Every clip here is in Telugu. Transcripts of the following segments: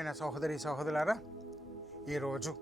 ప్రియమైన సహోదరి సహోదరులారా ఈరోజు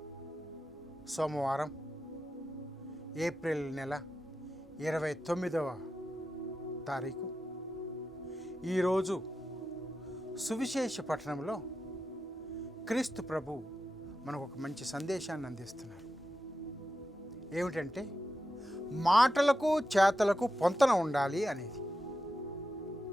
సోమవారం ఏప్రిల్ నెల ఇరవై తొమ్మిదవ తారీఖు. ఈరోజు సువిశేష పట్టణంలో క్రీస్తు ప్రభు మనకు ఒక మంచి సందేశాన్ని అందిస్తున్నారు. ఏమిటంటే మాటలకు చేతలకు పొంతన ఉండాలి అనేది.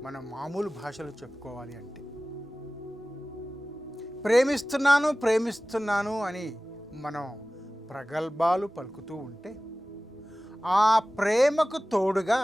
మనం మామూలు భాషలో చెప్పుకోవాలి అంటే. ప్రేమిస్తున్నాను ప్రేమిస్తున్నాను అని మనం ప్రగల్భాలు పలుకుతూ ఉంటే ఆ ప్రేమకు తోడుగా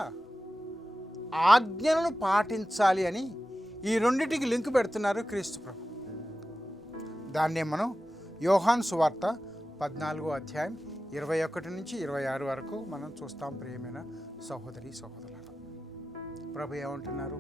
ఆజ్ఞలను పాటించాలి అని ఈ రెండిటికి లింక్ పెడుతున్నారు క్రీస్తు ప్రభు. దాన్నే మనం యోహాన్ సువార్త పద్నాలుగో అధ్యాయం ఇరవై ఒకటి నుంచి ఇరవై ఆరు వరకు మనం చూస్తాం ప్రియమైన సహోదరి సహోదరులను ప్రభు ఏమంటున్నారు?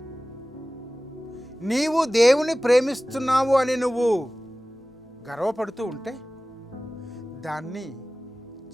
నీవు దేవుని ప్రేమిస్తున్నావు అని నువ్వు గర్వపడుతూ ఉంటే దాన్ని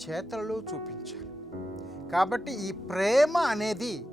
చేతలలో చూపించాలి. కాబట్టి ఈ ప్రేమ అనేది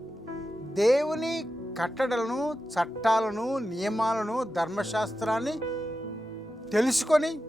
దేవుని కట్టడలను చట్టాలను నియమాలను ధర్మశాస్త్రాన్ని తెలుసుకొని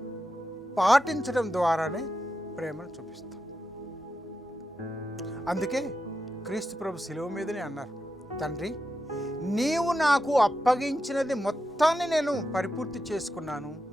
పాటించడం ద్వారానే ప్రేమను చూపిస్తాం. అందుకే క్రీస్తు ప్రభు శిలువ మీదనే అన్నారు తండ్రి నీవు నాకు అప్పగించినది మొత్తాన్ని నేను పరిపూర్తి చేసుకున్నాను.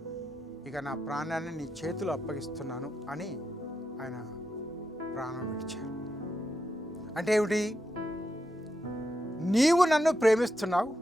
ఇక నా ప్రాణాన్ని నీ చేతులు అప్పగిస్తున్నాను అని ఆయన ప్రాణం విడిచారు. అంటే ఏమిటి? నీవు నన్ను ప్రేమిస్తున్నావు.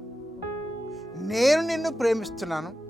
నేను నిన్ను ప్రేమిస్తున్నాను.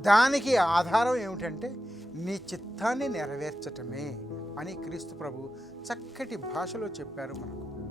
దానికి ఆధారం ఏమిటంటే నీ చిత్తాన్ని నెరవేర్చటమే అని క్రీస్తు ప్రభు చక్కటి భాషలో చెప్పారు మనకు.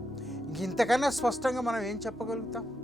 ఇంతకన్నా స్పష్టంగా మనం ఏం చెప్పగలుగుతాం?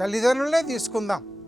తల్లిదండ్రులనే తీసుకుందాం.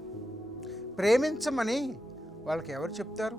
ప్రేమించమని వాళ్ళకి ఎవరు చెప్తారు?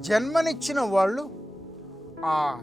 జన్మనిచ్చిన వాళ్ళు ఆ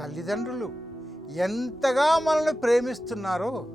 తల్లిదండ్రులు ఎంతగా మనల్ని ప్రేమిస్తున్నారో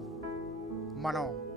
మనం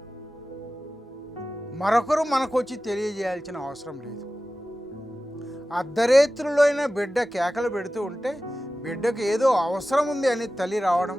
మరొకరు మనకు వచ్చి తెలియజేయాల్సిన అవసరం లేదు. అర్ధరేత్రులైన బిడ్డ కేకలు పెడుతూ ఉంటే బిడ్డకు ఏదో అవసరం ఉంది అని తల్లి రావడం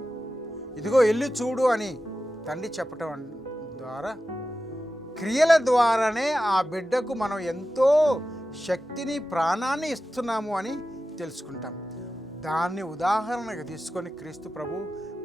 ఇదిగో వెళ్ళి చూడు అని తండ్రి చెప్పటం ద్వారా క్రియల ద్వారానే ఆ బిడ్డకు మనం ఎంతో శక్తిని ప్రాణాన్ని ఇస్తున్నాము అని తెలుసుకుంటాం. దాన్ని ఉదాహరణగా తీసుకొని క్రీస్తు ప్రభు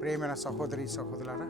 ప్రేమైన సహోదరి సహోదరులారా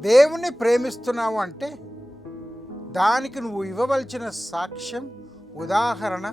దేవుణ్ణి ప్రేమిస్తున్నావు అంటే దానికి నువ్వు ఇవ్వవలసిన సాక్ష్యం ఉదాహరణ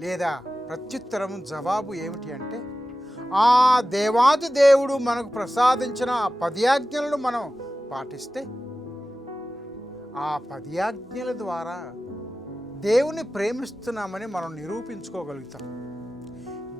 లేదా ప్రత్యుత్తరం జవాబు ఏమిటి అంటే ఆ దేవాది దేవుడు మనకు ప్రసాదించిన ఆ పదయాజ్ఞలను మనం పాటిస్తే ఆ పదయాజ్ఞల ద్వారా దేవుని ప్రేమిస్తున్నామని మనం నిరూపించుకోగలుగుతాం.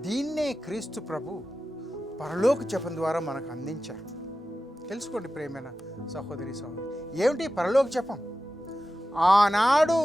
దీన్నే క్రీస్తు ప్రభు పరలోక చెప్పం ద్వారా మనకు అందించారు. తెలుసుకోండి ప్రేమైన సహోదరి సహోదరి ఏమిటి పరలోక చెప్పం? ఆనాడు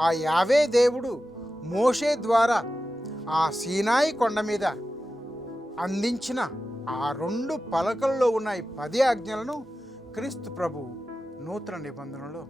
ఆ యావే దేవుడు మోషే ద్వారా ఆ సీనాయి కొండ మీద అందించిన ఆ రెండు పలకల్లో ఉన్న ఈ పది ఆజ్ఞలను క్రీస్తు ప్రభు నూతన నిబంధనలో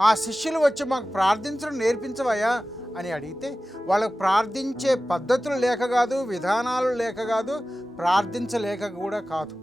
ఆ శిష్యులు వచ్చి మాకు ప్రార్థించడం నేర్పించవయ్యా అని అడిగితే వాళ్ళకు ప్రార్థించే పద్ధతులు లేక కాదు విధానాలు లేక కాదు ప్రార్థించలేక కూడా కాదు.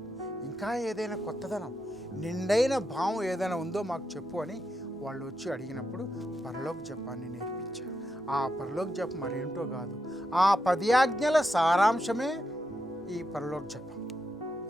ఇంకా ఏదైనా కొత్తదనం నిండైన భావం ఏదైనా ఉందో మాకు చెప్పు అని వాళ్ళు వచ్చి అడిగినప్పుడు పరలోక జపాన్ని నేర్పించారు. ఆ పరలోక జపం మరేంటో కాదు. ఆ పదయాజ్ఞల సారాంశమే ఈ పరలోక జపం.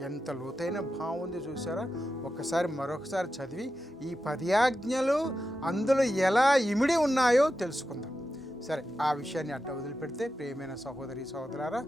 ఎంత లోతైన భావం ఉంది చూసారా ఒక్కసారి మరొకసారి చదివి ఈ పదయాజ్ఞలు అందులో ఎలా ఇమిడి ఉన్నాయో తెలుసుకుందాం. సరే ఆ విషయాన్ని అట్ట వదిలిపెడితే ప్రేమైన సహోదరి సహోదరారా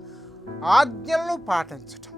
ఆజ్ఞలను పాటించటం.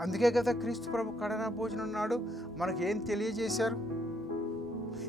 అందుకే కదా క్రీస్తు ప్రభు కడనా భోజనం నాడు మనకేం తెలియజేశారు?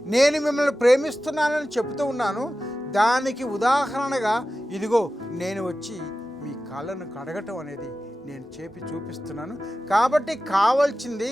నేను మిమ్మల్ని ప్రేమిస్తున్నానని చెప్తూ ఉన్నాను. దానికి ఉదాహరణగా ఇదిగో నేను వచ్చి మీ కాళ్ళను కడగటం అనేది నేను చేపి చూపిస్తున్నాను. కాబట్టి కావాల్సింది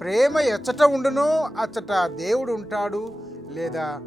ప్రేమ ఎచ్చట ఉండునో అచ్చట దేవుడు ఉంటాడు లేదా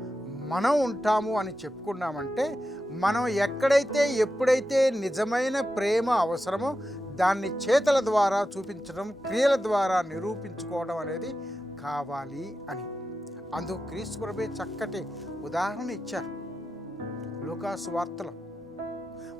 మనం ఉంటాము అని చెప్పుకున్నామంటే మనం ఎక్కడైతే ఎప్పుడైతే నిజమైన ప్రేమ అవసరమో దాన్ని చేతల ద్వారా చూపించడం క్రియల ద్వారా నిరూపించుకోవడం అనేది కావాలి అని. అందుకు క్రీస్తు ప్రభే చక్కటి ఉదాహరణ ఇచ్చారు. లూకాసు వార్తలో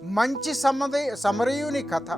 మంచి సమద సమరయుని కథ.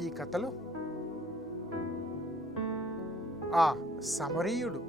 ఈ కథలో ఆ సమరీయుడు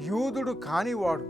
యూదుడు కానివాడు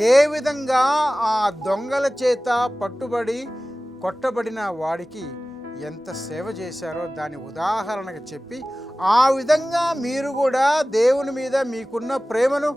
ఏ విధంగా ఆ దొంగల చేత పట్టుబడి కొట్టబడిన వాడికి ఎంత సేవ చేశారో దాని ఉదాహరణగా చెప్పి ఆ విధంగా మీరు కూడా దేవుని మీద మీకున్న ప్రేమను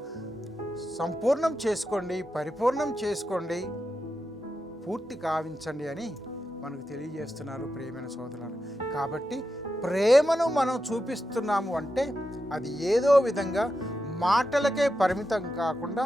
సంపూర్ణం చేసుకోండి పరిపూర్ణం చేసుకోండి పూర్తి కావించండి అని మనకు తెలియజేస్తున్నారు ప్రేమైన సోదరులు కాబట్టి ప్రేమను మనం చూపిస్తున్నాము అంటే అది ఏదో విధంగా మాటలకే పరిమితం కాకుండా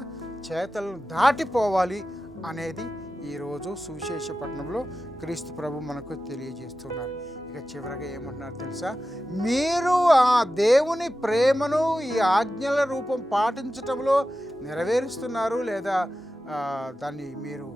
చేతలను దాటిపోవాలి అనేది ఈరోజు సువిశేషపట్నంలో క్రీస్తు ప్రభు మనకు తెలియజేస్తున్నారు. ఇక చివరగా ఏమంటున్నారు తెలుసా? మీరు ఆ దేవుని ప్రేమను ఈ ఆజ్ఞల రూపం పాటించటంలో నెరవేరుస్తున్నారు లేదా దాన్ని మీరు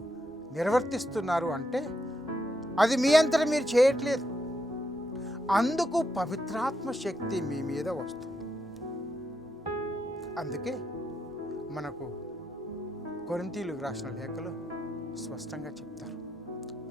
నిర్వర్తిస్తున్నారు అంటే అది మీ అంతటా మీరు చేయట్లేదు. అందుకు పవిత్రాత్మ శక్తి మీ మీద వస్తుంది. అందుకే మనకు కొరింతీలకు రాసిన లేఖలు స్పష్టంగా చెప్తారు.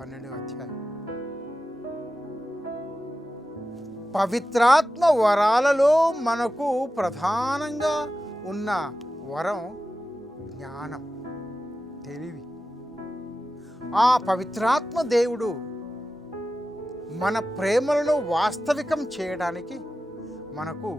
పన్నెండవ అధ్యాయం. పవిత్రాత్మ వరాలలో మనకు ప్రధానంగా ఉన్న వరం జ్ఞానం తెలివి. ఆ పవిత్రాత్మ దేవుడు మన ప్రేమలను వాస్తవికం చేయడానికి మనకు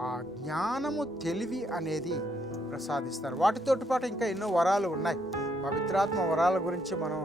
ఆ జ్ఞానము తెలివి అనేది ప్రసాదిస్తారు. వాటితోటి పాటు ఇంకా ఎన్నో వరాలు ఉన్నాయి. పవిత్రాత్మ వరాల గురించి మనం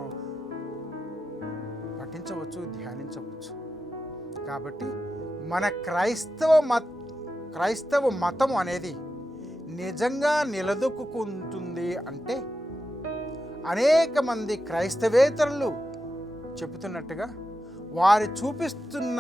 పఠించవచ్చు ధ్యానించవచ్చు. కాబట్టి మన క్రైస్తవ మత క్రైస్తవ మతం అనేది నిజంగా నిలదొక్కుంటుంది అంటే అనేక మంది క్రైస్తవేతరులు చెబుతున్నట్టుగా వారు చూపిస్తున్న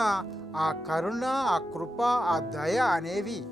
ఆ కరుణ ఆ కృప ఆ దయ అనేవి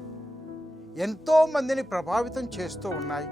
ఎంతోమందిని ప్రభావితం చేస్తూ ఉన్నాయి.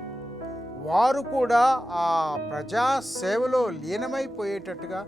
వారు కూడా ఆ ప్రజా సేవలో లీనమైపోయేటట్టుగా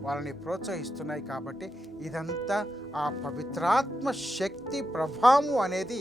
వాళ్ళని ప్రోత్సహిస్తున్నాయి కాబట్టి ఇదంతా ఆ పవిత్రాత్మ శక్తి ప్రభావం అనేది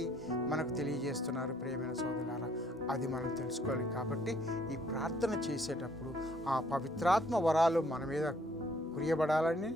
మనకు తెలియజేస్తున్నారు ప్రేమైన సోదరులారా. అది మనం తెలుసుకోవాలి కాబట్టి ఈ ప్రార్థన చేసేటప్పుడు ఆ పవిత్రాత్మ వరాలు మన మీద కురియబడాలని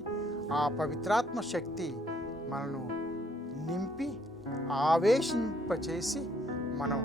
ఆ పవిత్రాత్మ శక్తి మనను నింపి ఆవేశింపచేసి మనం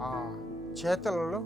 ఆ చేతలలో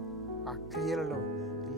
ఆ క్రియలలో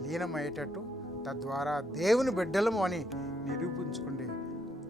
లీనమయ్యేటట్టు తద్వారా దేవుని బిడ్డలము అని నిరూపించుకుండే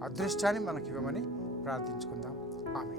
అదృష్టాన్ని మనకి ఇవ్వమని ప్రార్థించుకుందాం. ఆమె